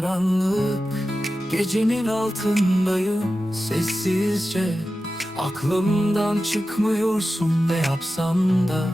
Karanlık gecenin altındayım sessizce. Aklımdan çıkmıyorsun ne yapsam da.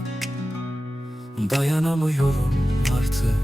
Dayanamıyorum artık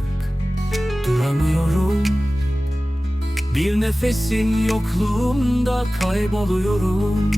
Duramıyorum. Bir nefesin yokluğunda kayboluyorum.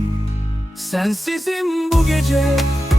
Sensizim bu gece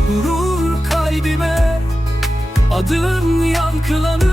Vurur kalbime. Adın yankılanır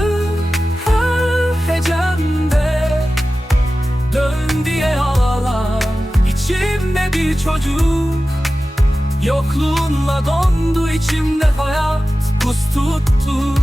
Yokluğunla dondu içimde hayat Buz tuttu.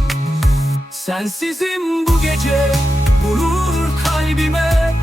Sensizim bu gece Vurur kalbime.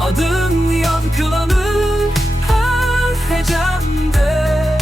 Adın yankılanır her hecemde.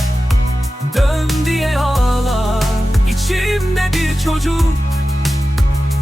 Dön diye ağlar içimde bir çocuk.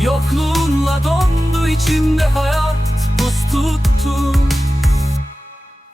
Yokluğunla dondu içimde hayat Buz tuttu.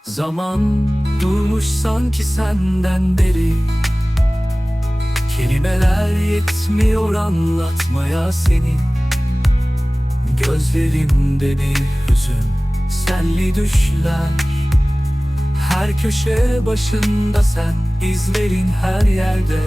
Zaman durmuş sanki senden beri. Kelimeler yetmiyor anlatmaya seni. Gözlerimde bir hüzün Senli düşler. Her köşe başında sen izlerin her yerde.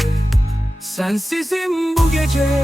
Sensizim bu gece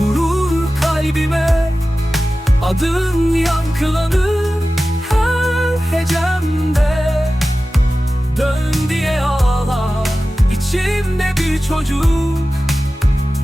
Vurur kalbime. Adın çocuk.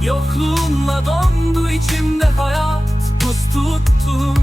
Yokluğunla dondu içimde hayat Buz tuttu.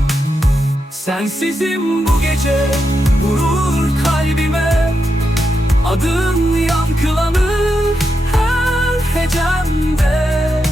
Sensizim bu gece Vurur kalbime. Adın yankılanır her hecemde.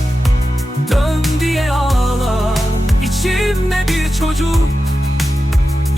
Dön diye ağlar içimde bir çocuk.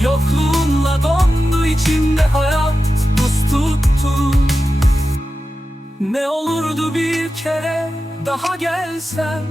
Yokluğunla dondu içimde hayat Buz tuttu Ne olurdu bir kere daha gelsen?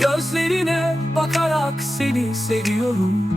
Gözlerine bakarak seni seviyorum.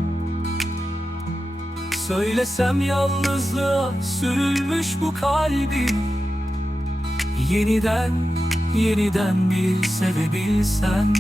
Söylesem yalnızlığa sürülmüş bu kalbim Yeniden, yeniden bir sevebilsen.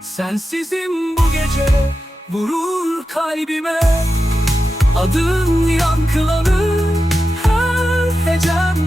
Sensizim bu gece vurur kalbime. Adın yankılanır her hecemde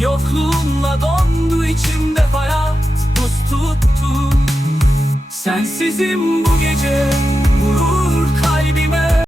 Yokluğunla dondu içimde hayat Buz tuttu. Sensizim bu gece.